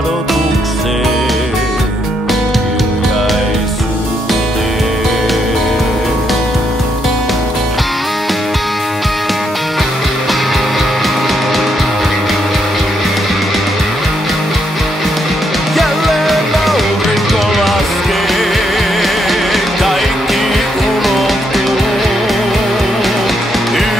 claro